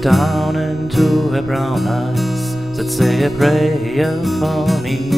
down into her brown eyes, that Say a prayer for me.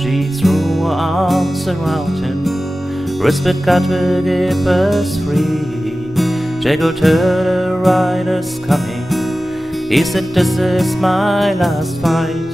She threw her arms around him, whispered, God will give us free. Jago the riders coming. He said, This is my last fight.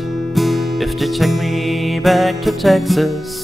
If they take me back to Texas,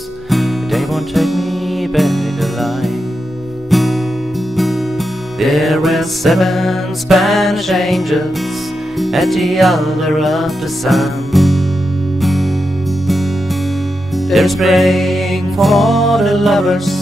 There were seven Spanish angels at the altar of the sun. They're praying for the lovers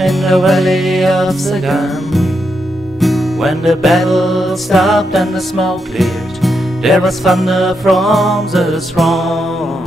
in the valley of Sagan. When the battle stopped and the smoke cleared, there was thunder from the throne.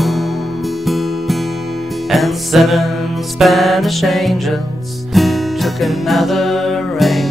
And seven Spanish angels took another angel